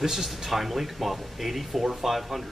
This is the TimeLink Model 84500.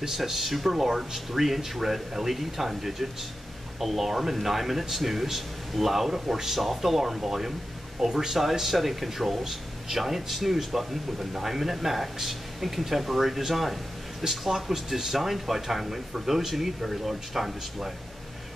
This has super large 3-inch red LED time digits, alarm and 9-minute snooze, loud or soft alarm volume, oversized setting controls, giant snooze button with a 9-minute max, and contemporary design. This clock was designed by TimeLink for those who need very large time display,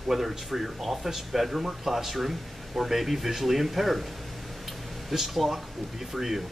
whether it's for your office, bedroom, or classroom, or maybe visually impaired. This clock will be for you.